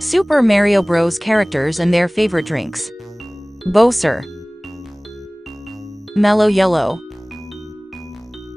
Super Mario Bros. characters and their favorite drinks. Bowser. Mellow Yellow.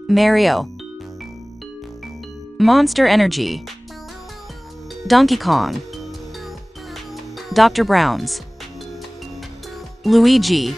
Mario. Monster Energy. Donkey Kong. Dr. Brown's. Luigi.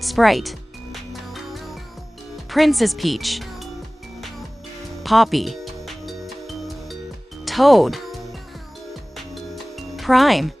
Sprite. Princess Peach. Poppi. Toad. Prime.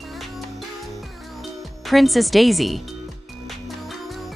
Princess Daisy.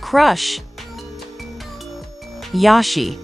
Crush. Yoshi.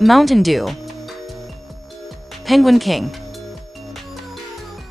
Mountain Dew. Penguin King.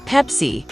Pepsi.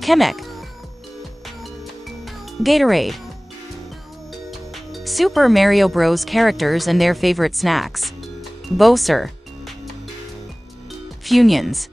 Kamek. Gatorade. Super Mario Bros. characters and their favorite snacks. Bowser. Funyuns.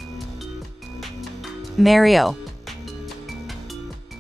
Mario.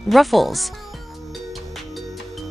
Ruffles.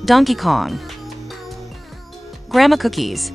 Donkey Kong. Grandma Cookies.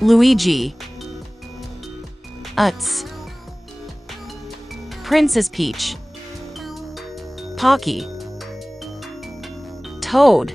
Luigi. Utz. Princess Peach. Pocky. Toad.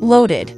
Loaded.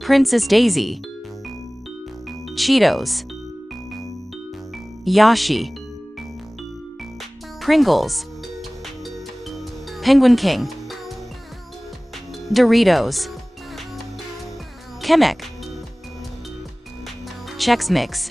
Princess Daisy. Cheetos. Yoshi. Pringles. Penguin King. Doritos. Kamek. Chex Mix.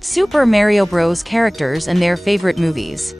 Super Mario Bros. characters and their favorite movies.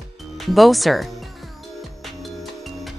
Bowser.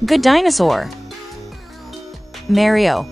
Good Dinosaur. Mario.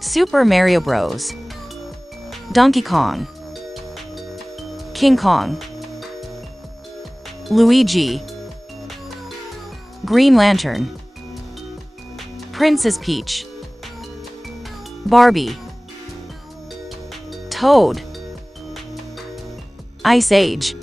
Super Mario Bros. Donkey Kong. King Kong. Luigi. Green Lantern. Princess Peach. Barbie. Toad. Ice Age.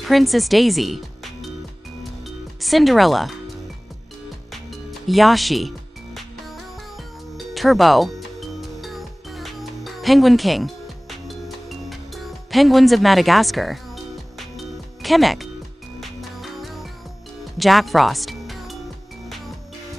Princess Daisy. Cinderella. Yoshi. Turbo. Penguin King. Penguins of Madagascar. Kamek. Jack Frost.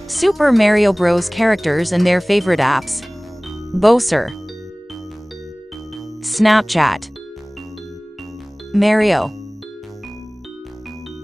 Super Mario Bros. characters and their favorite apps. Bowser. Snapchat. Mario.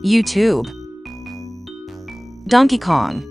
YouTube. Donkey Kong.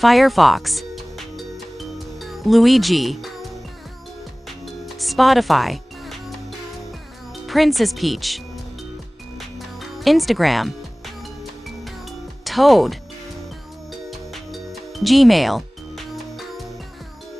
Firefox. Luigi. Spotify. Princess Peach. Instagram. Toad. Gmail.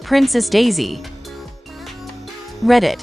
Princess Daisy. Reddit.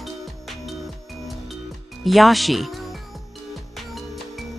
Yoshi.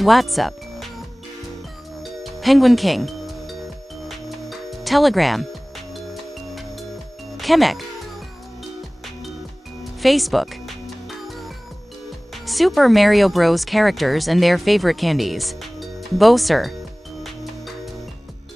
WhatsApp. Penguin King. Telegram. Kamek. Facebook. Super Mario Bros. characters and their favorite candies. Bowser.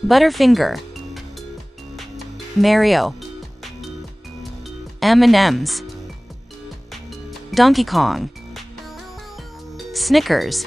Butterfinger. Mario. M&M's. Donkey Kong. Snickers.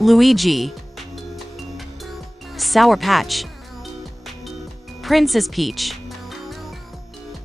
Luigi. Sour Patch. Princess Peach.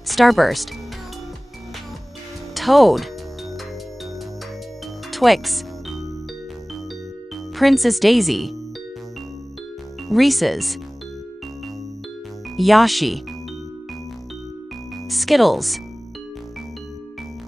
Starburst. Toad. Twix. Princess Daisy. Reese's. Yoshi. Skittles.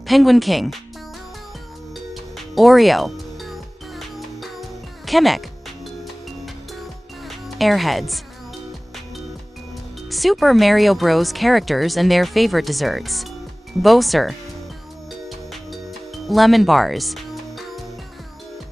Penguin King. Oreo. Kamek. Airheads. Super Mario Bros. characters and their favorite desserts. Bowser. Lemon bars.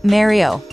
Mario.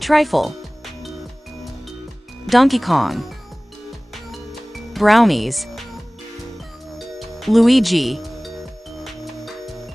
Trifle. Donkey Kong. Brownies. Luigi.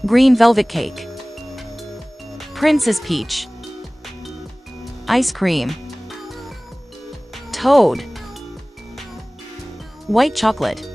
Green Velvet Cake. Princess Peach. Ice Cream. Toad. White chocolate.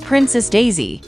Princess Daisy.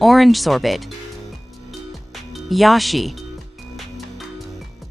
Orange sorbet. Yoshi.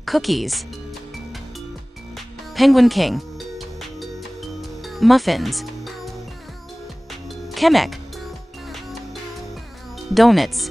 Cookies. Penguin King. Muffins. Kamek. Donuts.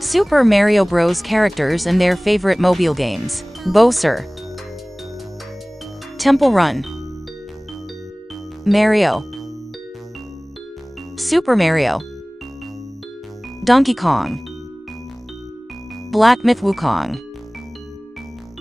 Super Mario Bros. characters and their favorite mobile games. Bowser. Temple Run. Mario. Super Mario. Donkey Kong. Black Myth Wukong.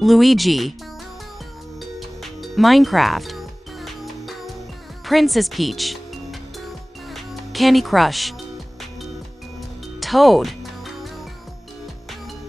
Luigi. Minecraft. Princess Peach. Candy Crush. Toad.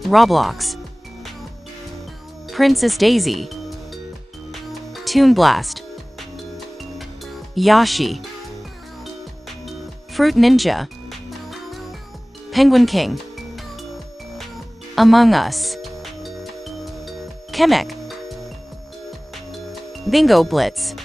Roblox. Princess Daisy. Toon Blast. Yoshi. Fruit Ninja. Penguin King. Among Us. Kamek. Bingo Blitz.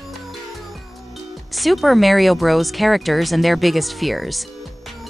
Super Mario Bros. characters and their biggest fears.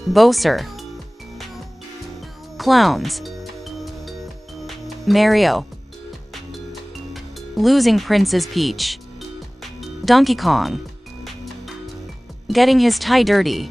Bowser. Clowns. Mario. Losing Princess Peach. Donkey Kong. Getting his tie dirty.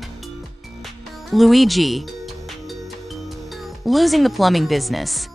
Luigi. Losing the plumbing business.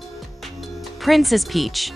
Princess Peach.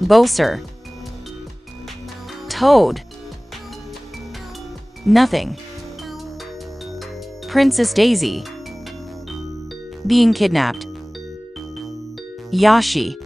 Bowser. Toad. Nothing. Princess Daisy. Being kidnapped. Yoshi.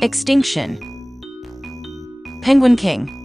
Extinction. Penguin King.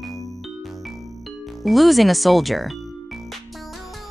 Losing a soldier.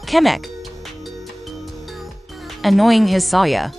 Kamek. Annoying his Saya.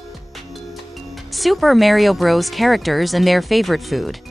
Super Mario Bros. characters and their favorite food.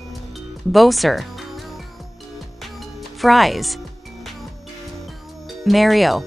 Bowser. Fries. Mario.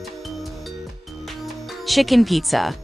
Chicken pizza.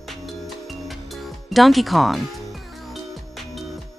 Donkey Kong.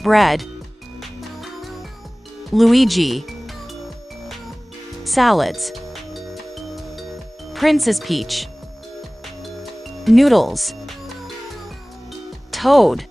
Bread. Luigi. Salads. Princess Peach. Noodles. Toad.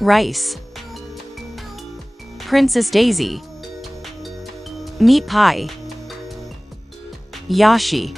Rice. Princess Daisy. Meat pie. Yoshi.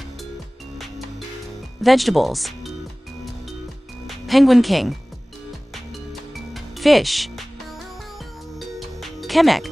Vegetables. Penguin King. Fish. Kamek.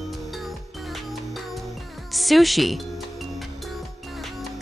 Sushi.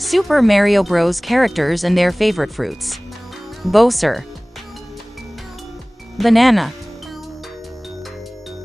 Super Mario Bros. characters and their favorite fruits. Bowser. Banana.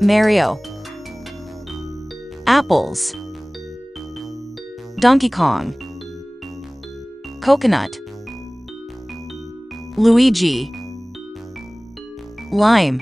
Mario. Apples. Donkey Kong. Coconut. Luigi. Lime.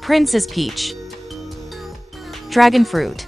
Princess Peach. Dragon fruit.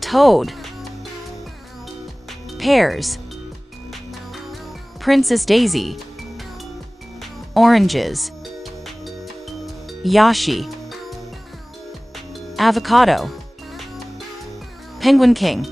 Toad. Pears. Princess Daisy. Oranges. Yoshi, Avocado. Penguin King.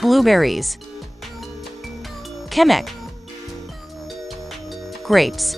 Blueberries. Kamek. Grapes.